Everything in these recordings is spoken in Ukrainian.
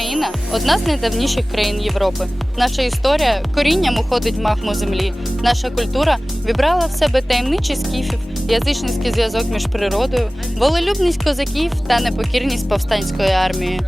Україна одна з найдавніших країн Європи. Наша історія корінням уходить в магму землі. Наша культура вібрала в себе таємничий скіфів, язичницький зв'язок між природою, волелюбність козаків та непокірність повстанської армії.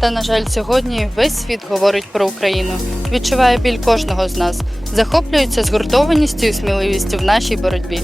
Та, на жаль, сьогодні весь світ говорить про Україну, відчуває біль кожного з нас, захоплюється згуртованістю і сміливістю в нашій боротьбі.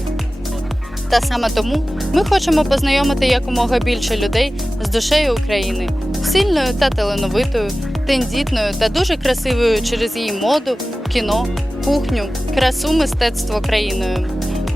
Та саме тому ми хочемо познайомити якомога більше людей з душею України, сильною та талановитою, тендітною та дуже красивою через її моду, кіно, кухню, красу мистецтво країною.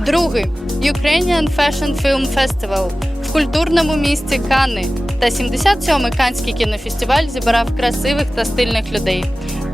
Другий Ukrainian Fashion Film Festival в культурному місті Канни та 77-й Канський кінофестиваль зібрав красивих та стильних людей.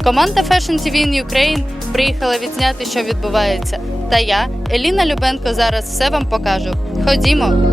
Команда Fashion TV in Ukraine приїхала відзняти, що відбувається. Та я, Еліна Любенко, зараз все вам покажу. Ходімо.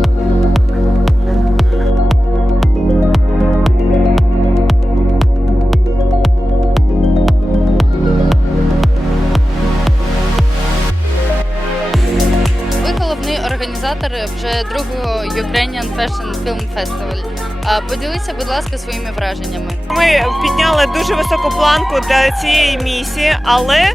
Ви головний організатор вже другого Ukrainian Fashion Film Festival. Поділіться, будь ласка, своїми враженнями. Ми підняли дуже високу планку для цієї місії, але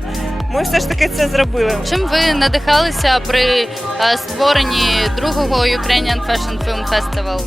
ми все ж таки це зробили. Чим ви надихалися при створенні другого Ukrainian Fashion Film Festival?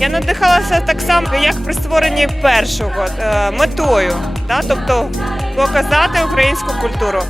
Я надихалася так само, як при створенні першого е, метою, да? тобто показати українську культуру.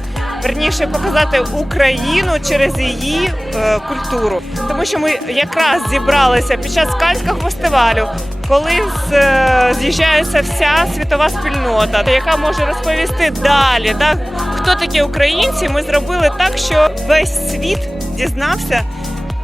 Верніше показати Україну через її е, культуру, тому що ми якраз зібралися під час Кальського фестивалю, коли е, з'їжджається вся світова спільнота, яка може розповісти далі, так хто такі українці. Ми зробили так, що весь світ дізнався,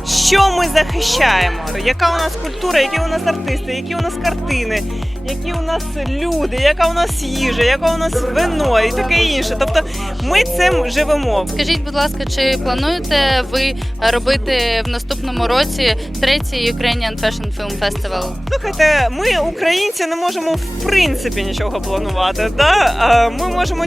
що ми захищаємо, яка у нас культура, які у нас артисти, які у нас картини, які у нас люди, яка у нас їжа, яка у нас вино і таке інше. Тобто ми цим живемо. Скажіть, будь ласка, чи плануєте ви робити в наступному році третій Ukrainian Fashion Film Festival? Слухайте, ми, українці, не можемо в принципі нічого планувати. Да? Ми можемо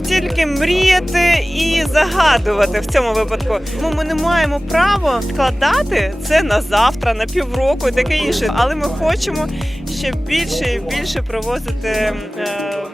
тільки мріяти і загадувати в цьому випадку. Тому ми не маємо права вкладати це на завтра, на півроку і таке інше. Але ми хочемо ще більше і більше привозити е,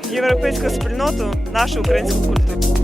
в європейську спільноту нашу українську культуру.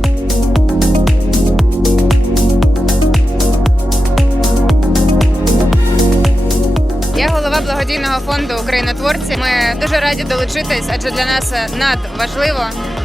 Я голова благодійного фонду Українотворці. Ми дуже раді долучитись, адже для нас надважливо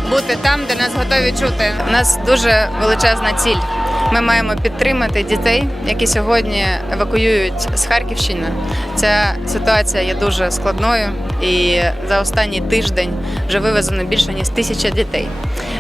бути там, де нас готові чути. У нас дуже величезна ціль. Ми маємо підтримати дітей, які сьогодні евакуюють з Харківщини. Ця ситуація є дуже складною, і за останній тиждень вже вивезено більше ніж тисяча дітей.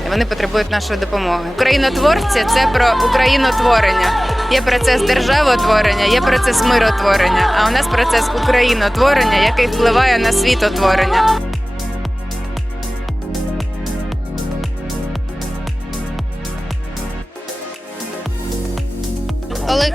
Вони потребують нашої допомоги. Українотворці це про українотворення. Є процес державотворення, є процес миротворення. А у нас процес українотворення, який впливає на світотворення.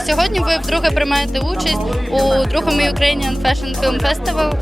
Сьогодні ви вдруге приймаєте участь у другому Ukrainian Fashion Film Festival.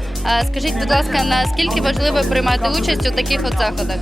Скажіть, будь ласка, наскільки важливо приймати участь у таких от заходах?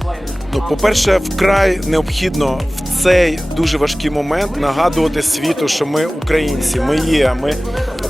Ну, по-перше, вкрай необхідно в цей дуже важкий момент нагадувати світу, що ми українці, ми є, ми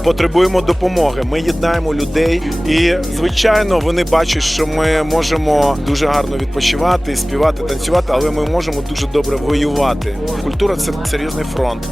потребуємо допомоги, ми єднаємо людей. І звичайно, вони бачать, що ми можемо дуже гарно відпочивати, співати, танцювати, але ми можемо дуже добре воювати. Культура це серйозний фронт.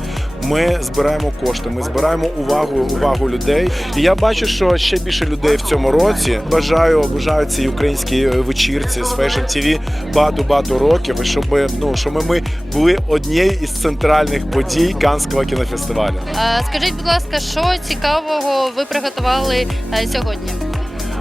Ми збираємо кошти, ми збираємо увагу, увагу людей. І я бачу, що ще більше людей в цьому році. Бажаю, бажаю цій українській вечірці з Fashion TV багато багато років, щоб ну щоб ми були однією із центральних подій Канського кінофестивалю. Скажіть, будь ласка, що цікавого ви приготували е, сьогодні?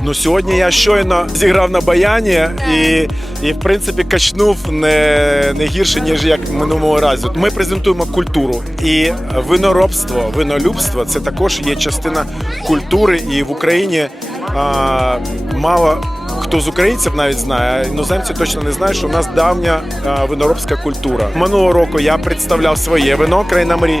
Ну сьогодні я щойно зіграв на баяні і, і в принципі качнув не, не гірше ніж як минулого разу. Ми презентуємо культуру і виноробство, винолюбство це також є частина культури, і в Україні а, мало. Хто з українців навіть знає, іноземці точно не знають, що в нас давня виноробська культура. Минулого року я представляв своє вино країна мрій.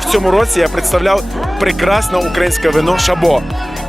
В цьому році я представляв прекрасне українське вино Шабо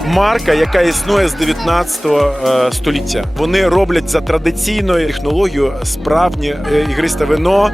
марка, яка існує з 19 е, століття. Вони роблять за традиційною технологією справжнє е, ігристе вино.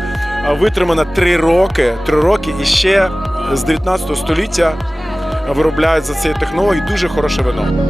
Витримано три роки. Три роки і ще з 19 століття виробляють за цією технологією дуже хороше вино.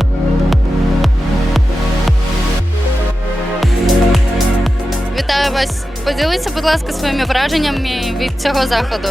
Вітаю вас. Поділіться, будь ласка, своїми враженнями від цього заходу.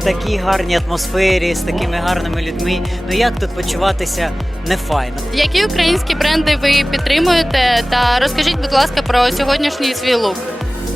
В такій гарній атмосфері з такими гарними людьми. Ну як тут почуватися не файно? Які українські бренди ви підтримуєте? Та розкажіть, будь ласка, про сьогоднішній свій лук.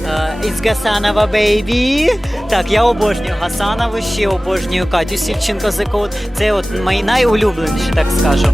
Е, It's Гасанова Baby. Так, я обожнюю Гасанову, ще обожнюю Катю Сівченко The Code. Це от мої найулюбленіші, так скажу.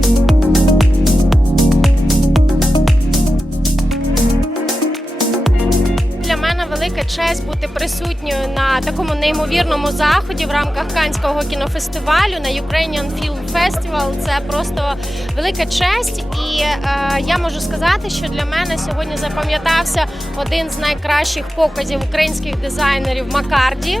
Честь бути присутньою на такому неймовірному заході в рамках Канського кінофестивалю на Ukrainian Film Festival. Це просто велика честь, і е, я можу сказати, що для мене сьогодні запам'ятався один з найкращих показів українських дизайнерів Макарді.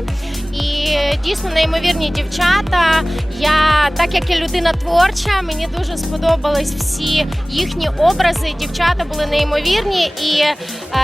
І дійсно неймовірні дівчата. Я, так як я людина творча, мені дуже сподобались всі їхні образи. Дівчата були неймовірні, і е,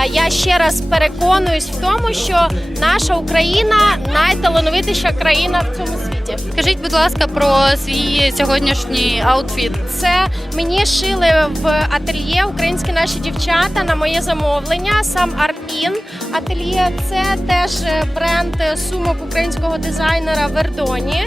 я ще раз переконуюсь в тому, що наша Україна найталановитіша країна в цьому світі. Скажіть, будь ласка, про свій сьогоднішній аутфіт. Це мені шили в ательє українські наші дівчата на моє замовлення. Сам Арпін ательє. Це теж бренд сумок українського дизайнера Вердоні.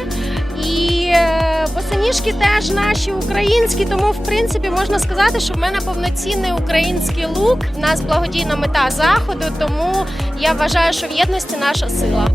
І е, босоніжки теж наші українські, тому в принципі можна сказати, що в мене повноцінний український лук. У нас благодійна мета заходу, тому я вважаю, що в єдності наша сила.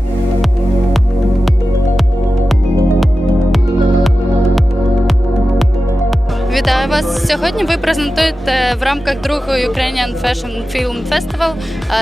Вітаю вас. Сьогодні ви презентуєте в рамках другої Ukrainian Fashion Film Festival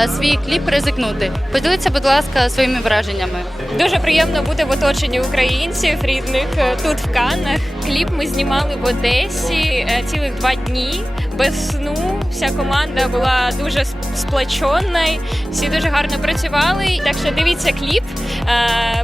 е, свій кліп Ризикнути. Поділіться, будь ласка, своїми враженнями. Дуже приємно бути в оточенні українців рідних е, тут в Каннах. Кліп ми знімали в Одесі е, цілих два дні без сну. Вся команда була дуже с- сплочена, всі дуже гарно працювали. Так що дивіться кліп.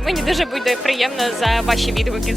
Мені дуже буде приємно за ваші відгуки.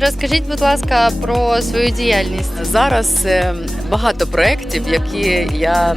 Розкажіть, будь ласка, про свою діяльність. Зараз е, багато проєктів, які я е,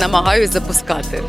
намагаюся запускати.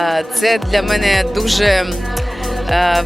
Е, Це для мене дуже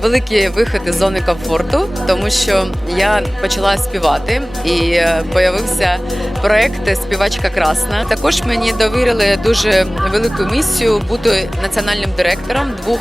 великий вихід із зони комфорту, тому що я почала співати і появився проєкт Співачка Красна. Також мені довірили дуже велику місію бути національним директором двох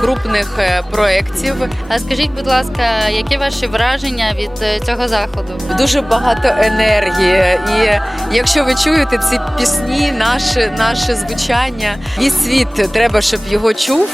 крупних е, проєктів. А скажіть, будь лака, які ваші враження від е, цього заходу? дуже багато енергії. І якщо ви чуєте ці пісні, наше, наше звучання, весь світ треба, щоб його чув.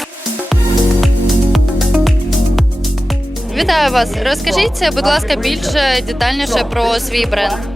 Вітаю вас. Розкажіть, будь ласка, більше детальніше про свій бренд.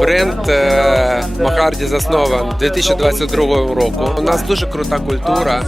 Бренд е, Макарді заснований 2022 року. У нас дуже крута культура,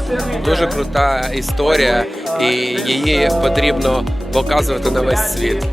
дуже крута історія, і її потрібно показувати на весь світ.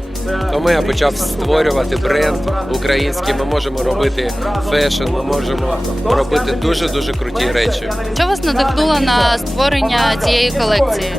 Тому я почав створювати бренд український. Ми можемо робити фешн, ми можемо робити дуже дуже круті речі. Що вас надихнуло на створення цієї колекції?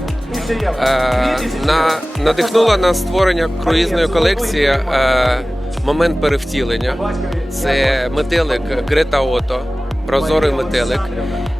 Е, на надихнуло на створення круїзної колекції е, момент перевтілення. Це метелик Грета Ото, прозорий метелик.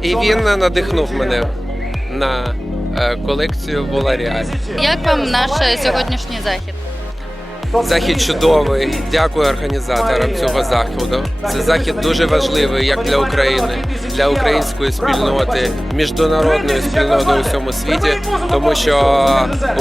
І він надихнув мене на е, колекцію Воларіаль. Як вам наш е, сьогоднішній захід? Захід чудовий. Дякую організаторам цього заходу. Це захід дуже важливий як для України, для української спільноти, міжнародної спільноти у всьому світі, тому що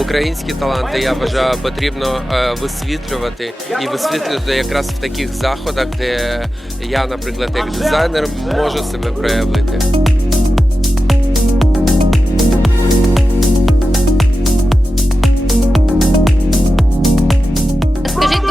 українські таланти я вважаю потрібно е, висвітлювати і висвітлювати якраз в таких заходах, де я, наприклад, як дизайнер можу себе проявити.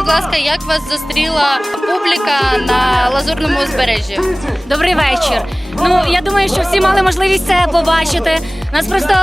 Ласка, як вас зустріла публіка на лазурному узбережжі? Добрий вечір. Ну я думаю, що всі мали можливість це побачити. Нас просто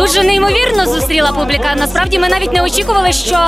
дуже неймовірно зустріла публіка. Насправді ми навіть не очікували, що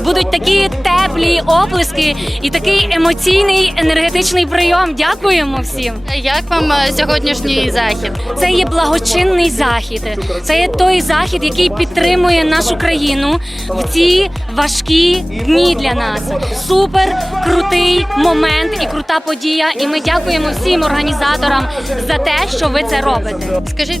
будуть такі теплі оплески і такий емоційний енергетичний прийом. Дякуємо всім. Як вам е, сьогоднішній захід? Це є благочинний захід. Це є той захід, який підтримує нашу країну в ці важкі дні для нас. Супер крутий момент і крута подія. І ми дякуємо всім організаторам за те, що ви це робите. Скажіть,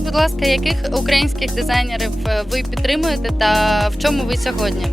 будь ласка, яких українських дизайнерів е, ви підтримуєте та в чому ви сьогодні?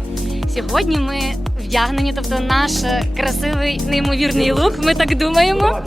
Сьогодні ми вдягнені, тобто наш красивий неймовірний лук. Ми так думаємо.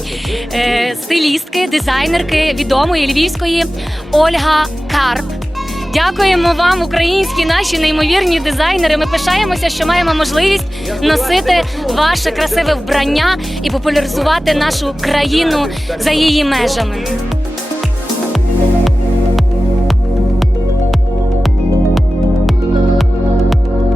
Е, стилістки, дизайнерки відомої львівської Ольга Карп. Дякуємо вам, українські наші неймовірні дизайнери. Ми пишаємося, що маємо можливість носити ваше красиве вбрання і популяризувати нашу країну за її межами.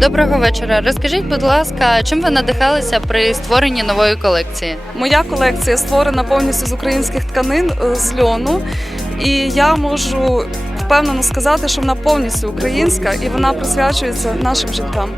Доброго вечора. Розкажіть, будь ласка, чим ви надихалися при створенні нової колекції? Моя колекція створена повністю з українських тканин е, з льону, і я можу впевнено сказати, що вона повністю українська і вона присвячується нашим жінкам.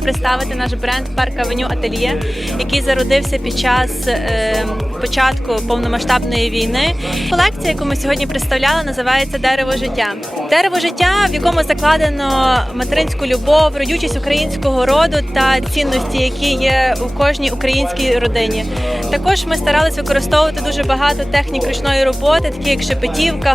Сьогодні представити наш бренд Парк Авеню Ательє, який зародився під час е, початку повномасштабної війни. Колекція, яку ми сьогодні представляли, називається Дерево життя. Дерево життя, в якому закладено материнську любов, родючість українського роду та цінності, які є у кожній українській родині. Також ми старалися використовувати дуже багато технік ручної роботи, такі як шепетівка,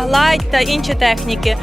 гладь та інші техніки.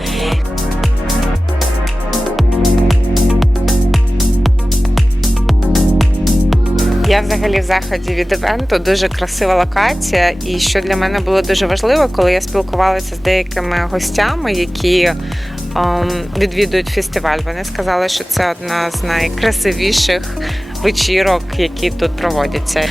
Я взагалі в заході від івенту дуже красива локація. І що для мене було дуже важливо, коли я спілкувалася з деякими гостями, які ем, відвідують фестиваль. Вони сказали, що це одна з найкрасивіших вечірок, які тут проводяться.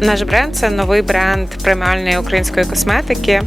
Наш бренд це новий бренд преміальної української косметики,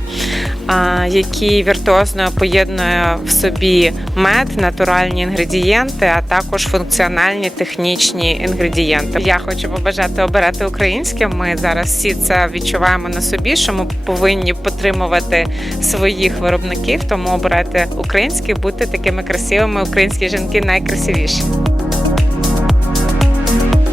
який віртуозно поєднує в собі мед, натуральні інгредієнти, а також функціональні технічні інгредієнти. Я хочу побажати обирати українське. Ми зараз всі це відчуваємо на собі, що ми повинні підтримувати своїх виробників, тому обирати українське, бути такими красивими. Українські жінки найкрасивіші.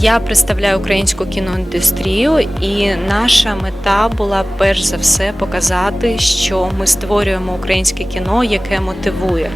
Я представляю українську кіноіндустрію, і наша мета була перш за все показати, що ми створюємо українське кіно, яке мотивує.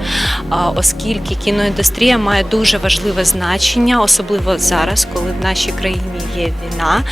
Оскільки кіноіндустрія має дуже важливе значення, особливо зараз, коли в нашій країні є війна,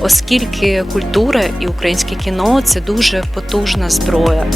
оскільки культура і українське кіно це дуже потужна зброя.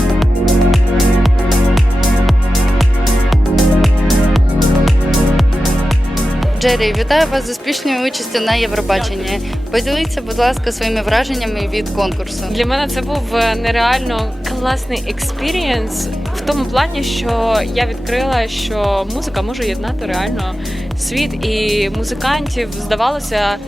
Джері, вітаю вас з успішною участю на Євробаченні. Поділіться, будь ласка, своїми враженнями від конкурсу. Для мене це був е, нереально класний експірієнс в тому плані, що я відкрила, що музика може єднати реально світ і музикантів здавалося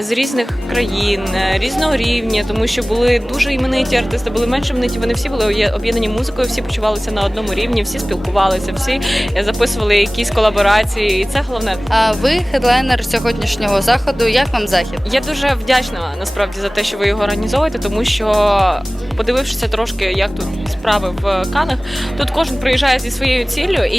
з різних країн, е, різного рівня, тому що були дуже імениті артисти, були менш імениті. Вони всі були об'єднані музикою, всі почувалися на одному рівні, всі спілкувалися, всі записували якісь колаборації, і це головне. А ви хедлайнер сьогоднішнього заходу. Як вам захід? Я дуже вдячна насправді за те, що ви його організовуєте, тому що подивившися трошки, як тут справи в Канах, тут кожен приїжджає зі своєю ціллю, і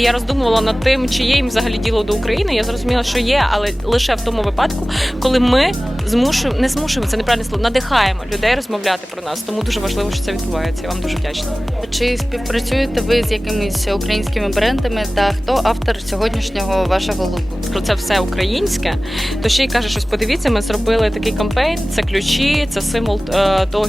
я роздумувала над тим, чи є їм взагалі діло до України. Я зрозуміла, що є, але лише в тому випадку, коли ми змушуємо, не змушуємо це неправильне слово, надихаємо людей розмовляти про нас. Тому дуже важливо, що це відбувається. Я вам дуже вдячна. Чи співпрацюєте ви з якимись українськими брендами та хто автор сьогоднішнього вашого луку? про це все українське, то ще й каже, щось подивіться. Ми зробили такий кампейн. Це ключі, це символ е, того,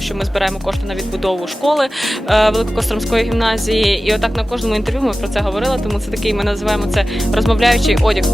що ми збираємо кошти на відбудову школи е, Великокостромської гімназії. І отак на кожному інтерв'ю ми про це говорили. Тому це такий ми називаємо це розмовляючий одяг.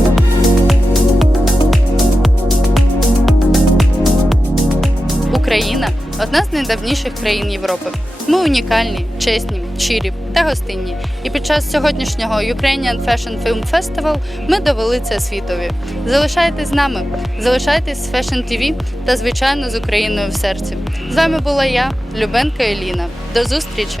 Україна одна з найдавніших країн Європи. Ми унікальні, чесні, щирі та гостинні. І під час сьогоднішнього Ukrainian Fashion Film Festival ми довели це світові. Залишайтесь з нами, залишайтесь з Fashion TV та звичайно з Україною в серці. З вами була я, Любенка Еліна. До зустрічі!